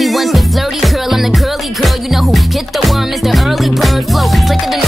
He wants the flirty girl, I'm the curly girl. You know who hit the worm is the early bird flow. Slicker than